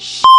Shh.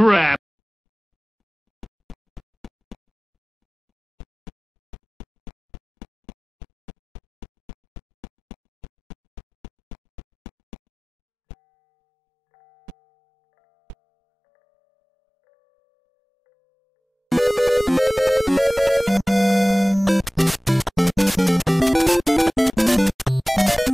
Crap!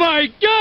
My god!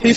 He's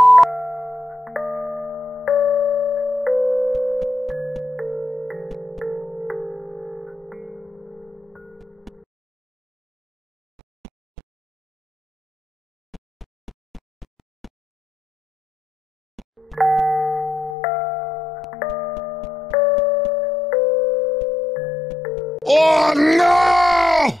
Oh no!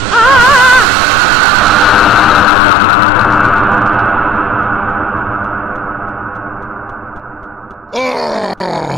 Ah! Oh!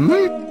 Hmm?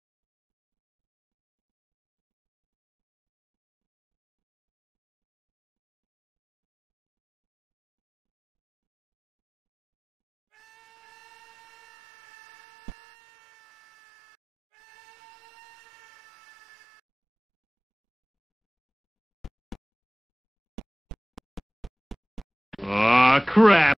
Aw, crap.